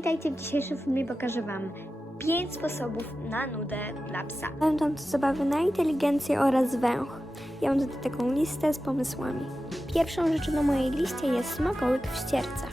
witajcie. W dzisiejszym filmie pokażę Wam 5 sposobów na nudę dla psa. Do zabawy na inteligencję oraz węch. Ja mam tutaj taką listę z pomysłami. Pierwszą rzeczą na mojej liście jest smakołyk w ścierce.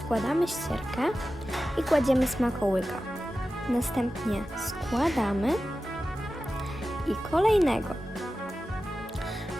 Wkładamy ścierkę i kładziemy smakołyka. Następnie składamy i kolejnego.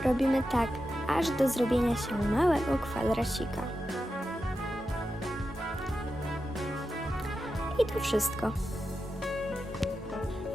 Robimy tak aż do zrobienia się małego kwadracika. Wszystko.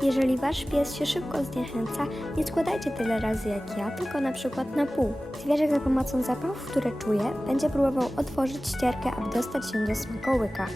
Jeżeli wasz pies się szybko zniechęca, nie składajcie tyle razy jak ja, tylko na przykład na pół. Zwierzak za pomocą zapachów, które czuje, będzie próbował otworzyć ścierkę, aby dostać się do smakołyka.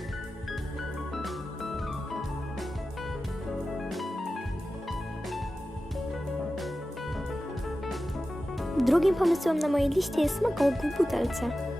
Drugim pomysłem na mojej liście jest smakołyk w butelce.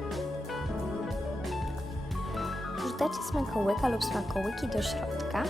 Wrzucacie smakołyka lub smakołyki do środka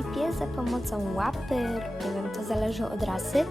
i pies za pomocą łapy, nie wiem, to zależy od rasy,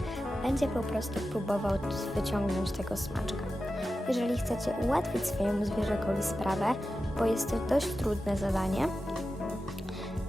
będzie po prostu próbował wyciągnąć tego smaczka. Jeżeli chcecie ułatwić swojemu zwierzakowi sprawę, bo jest to dość trudne zadanie,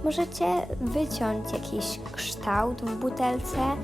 możecie wyciąć jakiś kształt w butelce,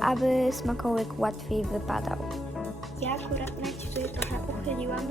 aby smakołyk łatwiej wypadał. Ja akurat na Ci tutaj trochę uchyliłam.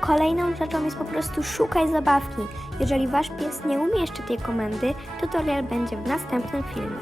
Kolejną rzeczą jest po prostu szukaj zabawki. Jeżeli wasz pies nie umie jeszcze tej komendy, tutorial będzie w następnym filmie.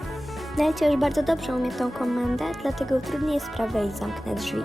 Nelcia już bardzo dobrze umie tą komendę, dlatego trudniej jest prawej wejść zamknę drzwi.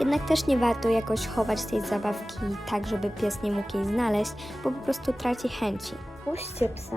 Jednak też nie warto jakoś chować tej zabawki tak, żeby pies nie mógł jej znaleźć, bo po prostu traci chęci. Puśćcie psa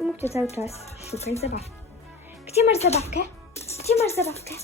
i mówcie cały czas szukaj zabawki. Gdzie masz zabawkę? Gdzie masz zabawkę?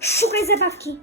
Szukaj zabawki!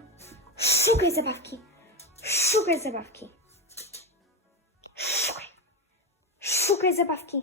Szukaj zabawki! Szukaj zabawki! Szukaj! Szukaj zabawki!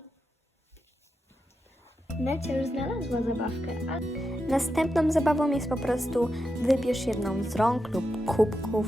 Necia już znalazła zabawkę, ale Następną zabawą jest po prostu wybierz jedną z rąk lub kubków.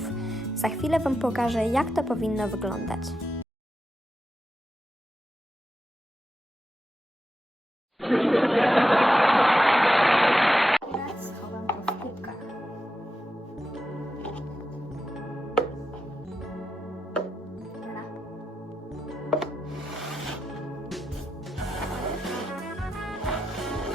Za chwilę Wam pokażę, jak to powinno wyglądać.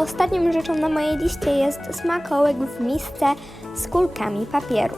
Ostatnią rzeczą na mojej liście jest smakołyk w misce z kulkami papieru.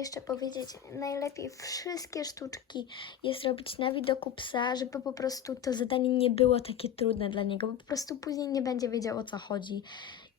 Jeszcze powiedzieć, najlepiej wszystkie sztuczki jest robić na widoku psa, żeby po prostu to zadanie nie było takie trudne dla niego, bo po prostu później nie będzie wiedział o co chodzi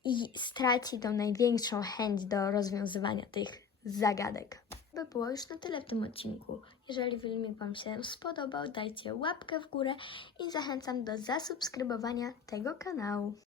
i straci tą największą chęć do rozwiązywania tych zagadek. by było już na tyle w tym odcinku. Jeżeli filmik Wam się spodobał, dajcie łapkę w górę i zachęcam do zasubskrybowania tego kanału.